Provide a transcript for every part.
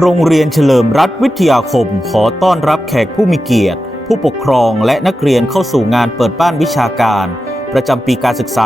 โรงเรียนเฉลิมรัฐวิทยาคม ขอต้อนรับแขกผู้มีเกียรติ ผู้ปกครองและนักเรียนเข้าสู่งานเปิดบ้านวิชาการ ประจำปีการศึกษา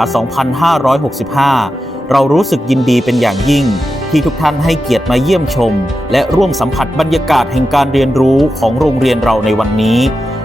2565 เรารู้สึกยินดีเป็นอย่างยิ่ง ที่ทุกท่านให้เกียรติมาเยี่ยมชม และร่วมสัมผัสบรรยากาศแห่งการเรียนรู้ของโรงเรียนเราในวันนี้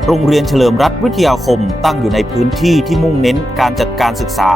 โรงเรียนเฉลิมรัฐวิทยาคม ตั้งอยู่ในพื้นที่ที่มุ่งเน้นการจัดการศึกษา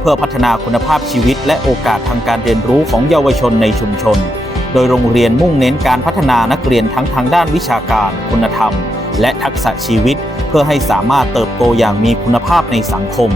เพื่อพัฒนาคุณภาพชีวิต และโอกาสทางการเรียนรู้ของเยาวชนในชุมชน โดยโรงเรียนมุ่งเน้นการพัฒนานักเรียนทั้งทางด้านวิชาการ คุณธรรม และทักษะชีวิต เพื่อให้สามารถเติบโตอย่างมีคุณภาพในสังคม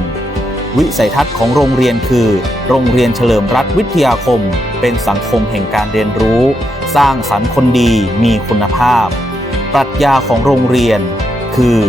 วิสัยทัศน์ของโรงเรียนคือ โรงเรียนเฉลิมรัฐวิทยาคม เป็นสังคมแห่งการเรียนรู้ สร้างสรรค์คนดีมีคุณภาพ ปรัชญาของโรงเรียน คือ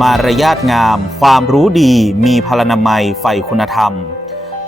มารยาทงาม ความรู้ดี มีพลานามัยใฝ่คุณธรรม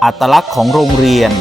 อัตลักษณ์ของโรงเรียน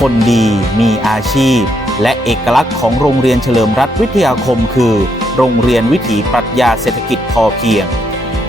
คนดีมีอาชีพ และเอกลักษณ์ของโรงเรียนเฉลิมรัฐวิทยาคม คือ โรงเรียนวิถีปรัชญาเศรษฐกิจพอเพียง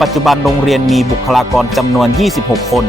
ปัจจุบันโรงเรียนมีบุคลากรจำนวน 26 คน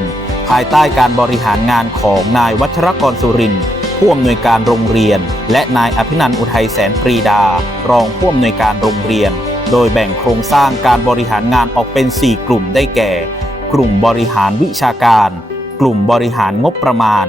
ภายใต้การบริหารงานของนายวัชรกรสุรินทร์ผู้อำนวยการโรงเรียน และนายอภินันท์อุทัยแสนปรีดา รองผู้อำนวยการโรงเรียน โดยแบ่งโครงสร้างการบริหารงานออกเป็น 4 กลุ่มได้แก่ กลุ่มบริหารวิชาการ กลุ่มบริหารงบประมาณ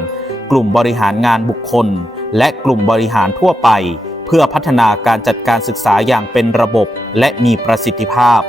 กลุ่มบริหารงานบุคคล และกลุ่มบริหารทั่วไป เพื่อพัฒนาการจัดการศึกษาอย่างเป็นระบบและมีประสิทธิภาพ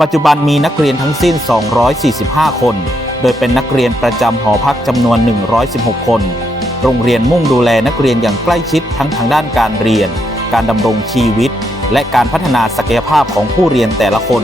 ปัจจุบันมีนักเรียนทั้งสิ้น 245 คน โดยเป็นนักเรียนประจำหอพักจำนวน 116 คน โรงเรียนมุ่งดูแลนักเรียนอย่างใกล้ชิดทั้งทางด้านการเรียน การดำรงชีวิต และการพัฒนาศักยภาพของผู้เรียนแต่ละคน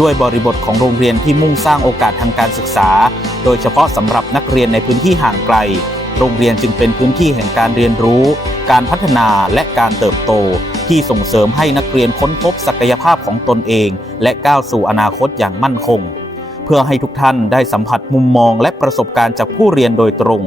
ด้วยบริบทของโรงเรียนที่มุ่งสร้างโอกาสทางการศึกษา โดยเฉพาะสำหรับนักเรียนในพื้นที่ห่างไกล โรงเรียนจึงเป็นพื้นที่แห่งการเรียนรู้ การพัฒนาและการเติบโต ที่ส่งเสริมให้นักเรียนค้นพบศักยภาพของตนเอง และก้าวสู่อนาคตอย่างมั่นคง เพื่อให้ทุกท่านได้สัมผัสมุมมองและประสบการณ์จากผู้เรียนโดยตรง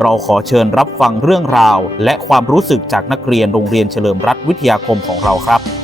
เราขอเชิญรับฟังเรื่องราว และความรู้สึกจากนักเรียนโรงเรียนเฉลิมรัฐวิทยาคมของเราครับ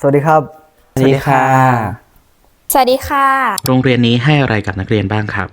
สวัสดีครับ สวัสดีค่ะ สวัสดีค่ะ โรงเรียนนี้ให้อะไรกับนักเรียนบ้างครับ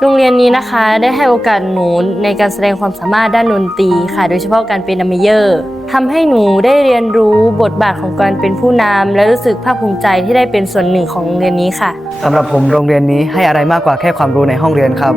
โรงเรียนนี้นะคะ ได้ให้โอกาสหนูในการแสดงความสามารถด้านดนตรีค่ะ โดยเฉพาะการเป็นดัมเมเยอร์ทำให้หนูได้เรียนรู้บทบาทของการเป็นผู้นำและรู้สึกภาคภูมิใจที่ได้เป็นส่วนหนึ่งของโรงเรียนนี้ค่ะ สำหรับผมโรงเรียนนี้ให้อะไรมากกว่าแค่ความรู้ในห้องเรียนครับ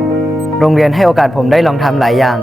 โรงเรียนให้โอกาสผมได้ลองทำหลายอย่าง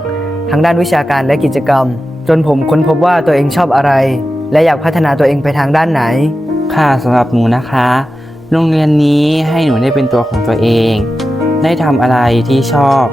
ทั้งด้านวิชาการและกิจกรรม จนผมค้นพบว่าตัวเองชอบอะไร และอยากพัฒนาตัวเองไปทางด้านไหน ค่ะสำหรับหนูนะคะ โรงเรียนนี้ให้หนูได้เป็นตัวของตัวเอง ได้ทำอะไรที่ชอบ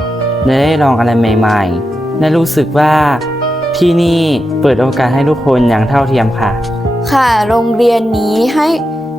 และได้ลองอะไรใหม่ ๆ และรู้สึกว่าที่นี่เปิดโอกาสให้ทุกคนอย่างเท่าเทียมค่ะ ค่ะ โรงเรียนนี้ให้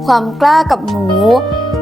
ความกล้ากับหนู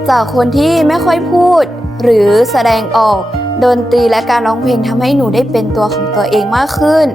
จากคนที่ไม่ค่อยพูด หรือแสดงออกดนตรีและการร้องเพลงทำให้หนูได้เป็นตัวของตัวเองมากขึ้น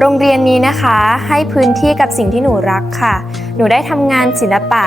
โรงเรียนนี้นะคะให้พื้นที่กับสิ่งที่หนูรักค่ะ หนูได้ทำงานศิลปะ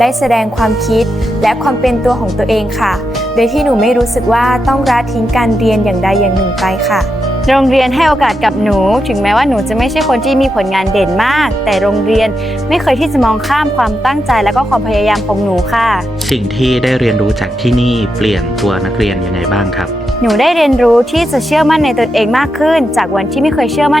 ได้แสดงความคิดและความเป็นตัวของตัวเองค่ะ โดยที่หนูไม่รู้สึกว่าต้องละทิ้งการเรียนอย่างใดอย่างหนึ่งไปค่ะ โรงเรียนให้โอกาสกับหนู ถึงแม้ว่าหนูจะไม่ใช่คนที่มีผลงานเด่นมาก แต่โรงเรียนไม่เคยที่จะมองข้ามความตั้งใจและก็ความพยายามของหนูค่ะ สิ่งที่ได้เรียนรู้จากที่นี่เปลี่ยนตัวนักเรียนยังไงบ้างครับ หนูได้เรียนรู้ที่จะเชื่อมั่นในตนเองมากขึ้น จากวันที่ไม่เคยเชื่อมั่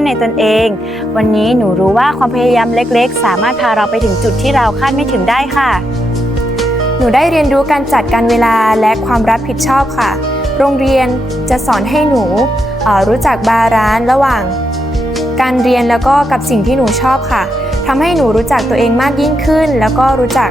นในตนเอง วันนี้หนูรู้ว่าความพยายามเล็กๆ สามารถพาเราไปถึงจุดที่เราคาดไม่ถึงได้ค่ะ หนูได้เรียนรู้การจัดการเวลาและความรับผิดชอบค่ะ โรงเรียนจะสอนให้หนูเอ่อรู้จักบาลานซ์ระหว่าง การเรียนแล้วก็กับสิ่งที่หนูชอบค่ะทำให้หนูรู้จักตัวเองมากยิ่งขึ้น แล้วก็รู้จัก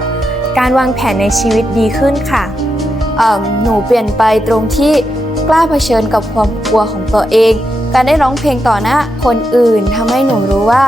การวางแผนในชีวิตดีขึ้นค่ะเอ่อหนูเปลี่ยนไปตรงที่ก ล้าเผชิญกับความกลัวของตัวเอง การได้ร้องเพลงต่อหน้าคนอื่นทำให้หนูรู้ว่า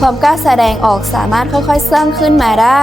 ความกล้าแสดงออกสามารถค่อยๆ สร้างขึ้นมาได้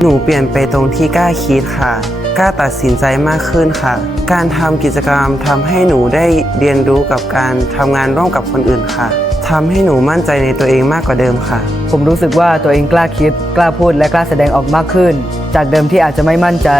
หนูเปลี่ยนไปตรงที่กล้าคิดค่ะ กล้าตัดสินใจมากขึ้นค่ะ การทำกิจกรรมทำให้หนูได้เรียนรู้กับการทำงานร่วมกับคนอื่นค่ะทำให้หนูมั่นใจในตัวเองมากกว่าเดิมค่ะ ผมรู้สึกว่าตัวเองกล้าคิด กล้าพูดและกล้าแสดงออกมากขึ้น จากเดิมที่อาจจะไม่มั่นใจ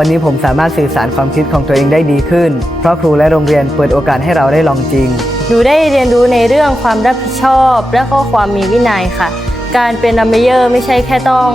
วันนี้ผมสามารถสื่อสารความคิดของตัวเองได้ดีขึ้น เพราะครูและโรงเรียนเปิดโอกาสให้เราได้ลองจริง หนูได้เรียนรู้ในเรื่องความรับผิดชอบ และก็ความมีวินัยค่ะ การเป็นดัมเมเยอร์ไม่ใช่แค่ต้อง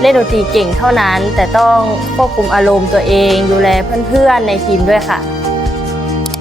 เล่นดนตรีเก่งเท่านั้น แต่ต้องควบคุมอารมณ์ตัวเอง ดูแลเพื่อนๆในทีมด้วยค่ะ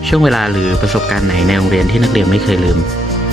ช่วงเวลาหรือประสบการณ์ไหนในโรงเรียนที่นักเรียนไม่เคยลืม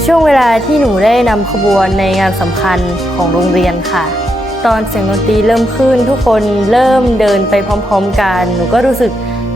ช่วงเวลาที่หนูได้นำขบวนในงานสำคัญของโรงเรียนค่ะ ตอนเสียงดนตรีเริ่มขึ้น ทุกคนเริ่มเดินไปพร้อมๆกัน หนูก็รู้สึก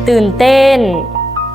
ตื่นเต้น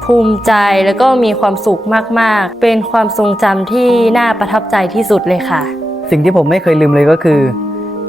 ภูมิใจแล้วก็มีความสุขมากๆ เป็นความทรงจำที่น่าประทับใจที่สุดเลยค่ะ สิ่งที่ผมไม่เคยลืมเลยก็คือ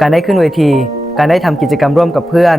การได้ขึ้นเวที การได้ทำกิจกรรมร่วมกับเพื่อน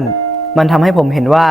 มันทำให้ผมเห็นว่า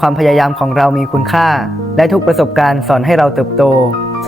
ความพยายามของเรามีคุณค่า และทุกประสบการณ์สอนให้เราเติบโต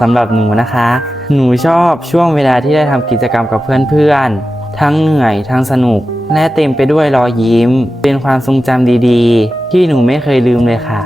สำหรับหนูนะคะ หนูชอบช่วงเวลาที่ได้ทำกิจกรรมกับเพื่อนๆ ทั้งเหนื่อยทั้งสนุก และเต็มไปด้วยรอยยิ้ม เป็นความทรงจำดีๆ ที่หนูไม่เคยลืมเลยค่ะ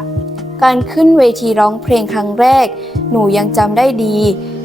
การขึ้นเวทีร้องเพลงครั้งแรก หนูยังจำได้ดี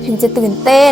ถึงจะตื่นเต้น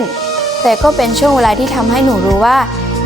แต่ก็เป็นช่วงเวลาที่ทำให้หนูรู้ว่า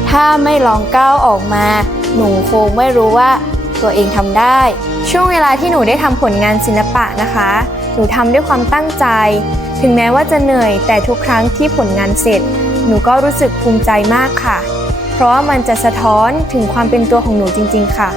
ถ้าไม่ลองก้าวออกมา หนูคงไม่รู้ว่าตัวเองทำได้ ช่วงเวลาที่หนูได้ทำผลงานศิลปะนะคะ หนูทำด้วยความตั้งใจ ถึงแม้ว่าจะเหนื่อยแต่ทุกครั้งที่ผลงานเสร็จ หนูก็รู้สึกภูมิใจมากค่ะ เพราะว่ามันจะสะท้อนถึงความเป็นตัวของหนูจริง ๆ ค่ะ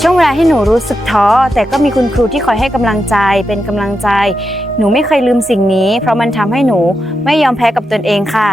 ช่วงเวลาที่หนูรู้สึกท้อ แต่ก็มีคุณครูที่คอยให้กำลังใจเป็นกำลังใจ หนูไม่เคยลืมสิ่งนี้ เพราะมันทำให้หนูไม่ยอมแพ้กับตนเองค่ะ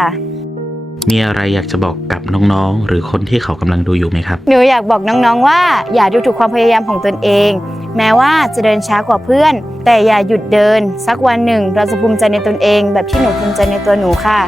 มีอะไรอยากจะบอกกับน้องๆ หรือคนที่เขากำลังดูอยู่ไหมครับ หนูอยากบอกน้องๆว่า อย่าดูถูกความพยายามของตนเอง แม้ว่าจะเดินช้ากว่าเพื่อน แต่อย่าหยุดเดิน สักวันหนึ่ง เราจะภูมิใจในตนเอง แบบที่หนูภูมิใจในตัวหนูค่ะ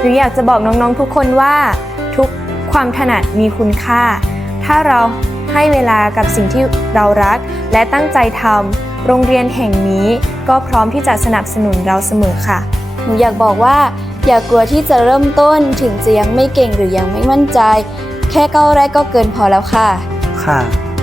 หนูอยากจะบอกน้องๆทุกคนว่าทุก ความถนัดมีคุณค่า ถ้าเราให้เวลากับสิ่งที่เรารัก และตั้งใจทำโรงเรียนแห่งนี้ก็พร้อมที่จะสนับสนุนเราเสมอค่ะ หนูอยากบอกว่า อย่ากลัวที่จะเริ่มต้นถึงจะยังไม่เก่งหรือยังไม่มั่นใจ แค่ก้าวแรกก็เกินพอแล้วค่ะ ค่ะ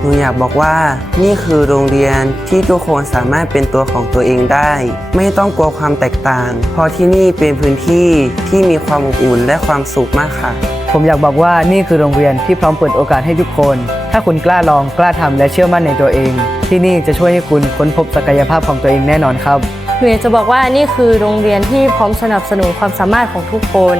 หนูอยากบอกว่า นี่คือโรงเรียนที่ทุกคนสามารถเป็นตัวของตัวเองได้ ไม่ต้องกลัวความแตกต่าง เพราะที่นี่เป็นพื้นที่ที่มีความอบอุ่นและความสุขมากค่ะ ผมอยากบอกว่านี่คือโรงเรียนที่พร้อมเปิดโอกาสให้ทุกคน ถ้าคุณกล้าลองกล้าทำและเชื่อมั่นในตัวเอง ที่นี่จะช่วยให้คุณค้นพบศักยภาพของตัวเองแน่นอนครับหนูอยากจะบอกว่านี่คือโรงเรียนที่พร้อมสนับสนุนความสามารถของทุกคน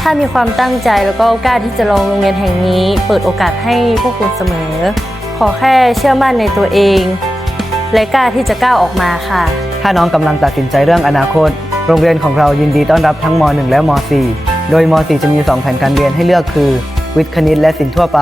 ถ้ามีความตั้งใจแล้วก็กล้าที่จะลองโรงเรียนแห่งนี้ เปิดโอกาสให้พวกคุณเสมอ ขอแค่เชื่อมั่นในตัวเอง และกล้าที่จะก้าวออกมาค่ะ ถ้าน้องกำลังตัดสินใจเรื่องอนาคต โรงเรียนของเรายินดีต้อนรับทั้งม .1 และม .4 โดยม .4 จะมี 2 แผนการเรียนให้เลือกคือ วิทย์คณิตและศิลป์ทั่วไป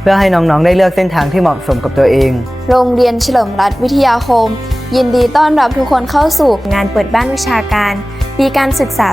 เพื่อให้น้องๆ ได้เลือกเส้นทางที่เหมาะสมกับตัวเอง โรงเรียนเฉลิมรัฐวิทยาคม ยินดีต้อนรับทุกคนเข้าสู่งานเปิดบ้านวิชาการ ปีการศึกษา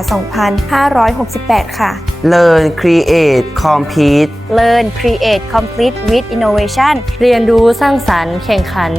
2568 ค่ะ Learn Create Compete Learn Create Complete with Innovation เรียนรู้สร้างสรรค์แข่งขัน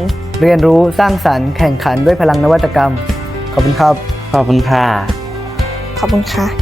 เรียนรู้สร้างสรรค์แข่งขันด้วยพลังนวัตกรรม ขอบคุณครับ ขอบคุณค่ะ ขอบคุณค่ะ